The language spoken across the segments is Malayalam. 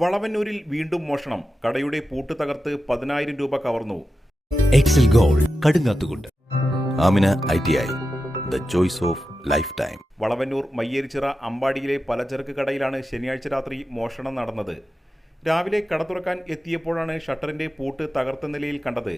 വളവന്നൂരിൽ വീണ്ടും മോഷണം. കടയുടെ പൂട്ട് തകർത്ത് പതിനായിരം രൂപ കവർന്നു. Excel Gold Kadungathukundu Amina I T I. The choice of life time Valavannur Mayyerichira അമ്പാടിയിലെ പലചരക്ക് കടയിലാണ് ശനിയാഴ്ച രാത്രി മോഷണം നടന്നത്. രാവിലെ കട തുറക്കാൻ എത്തിയപ്പോഴാണ് ഷട്ടറിന്റെ പൂട്ട് തകർത്ത നിലയിൽ കണ്ടത്.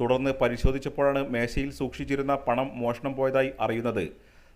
തുടർന്ന് പരിശോധിച്ചപ്പോഴാണ് മേശയിൽ സൂക്ഷിച്ചിരുന്ന പണം മോഷണം പോയതായി അറിയുന്നത്.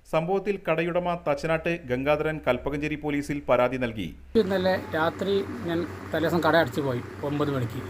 സംഭവത്തിൽ കടയുടമ തച്ചനാട്ട് ഗംഗാധരൻ കൽപ്പകഞ്ചേരി പോലീസിൽ പരാതി നൽകി. ഇന്നലെ രാത്രി ഞാൻ തലേദിവസം കട അടച്ചു പോയി ഒമ്പത് മണിക്ക്.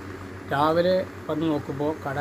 രാവിലെ വന്ന് നോക്കുമ്പോൾ കട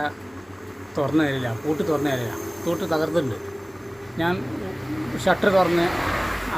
തുറന്ന നിലയില്ല പൂട്ട് തുറന്ന നിലയില്ല തൂട്ട് തകർത്തിട്ടുണ്ട് ഞാൻ ഷട്ടർ തുറന്ന്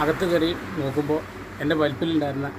അകത്ത് കയറി നോക്കുമ്പോൾ എന്റെ വലിപ്പിലുണ്ടായിരുന്ന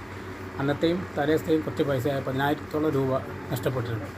അന്നത്തെയും തലേദിവസത്തെയും കുറച്ച് പൈസ പതിനായിരത്തോളം രൂപ നഷ്ടപ്പെട്ടിട്ടുണ്ട്.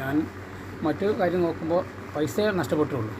ഞാൻ മറ്റു കാര്യം നോക്കുമ്പോൾ പൈസ നഷ്ടപ്പെട്ടുള്ളൂ.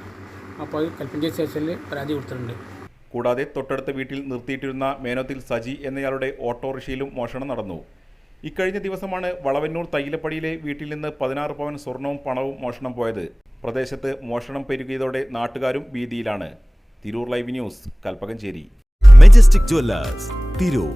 അപ്പോൾ കൽപ്പഞ്ചേരി സ്റ്റേഷനിൽ പരാതി കൊടുത്തിട്ടുണ്ട്. കൂടാതെ തൊട്ടടുത്ത വീട്ടിൽ നിർത്തിയിട്ടിരുന്ന മേനോത്തിൽ സജി എന്നയാളുടെ ഓട്ടോറിക്ഷയിലും മോഷണം നടന്നു. ഇക്കഴിഞ്ഞ ദിവസമാണ് വളവന്നൂർ തൈലപ്പടിയിലെ വീട്ടിൽ നിന്ന് പതിനാറ് പവൻ സ്വർണവും പണവും മോഷണം പോയത്. പ്രദേശത്ത് മോഷണം പെരുകിയതോടെ നാട്ടുകാരും വീതിയിലാണ് Tirur live news Kalpakancheri. Majestic Jewellers Tirur.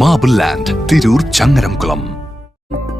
Marble land Tirur Changaramkulam.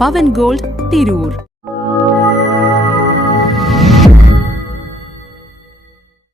Pavan gold Tirur.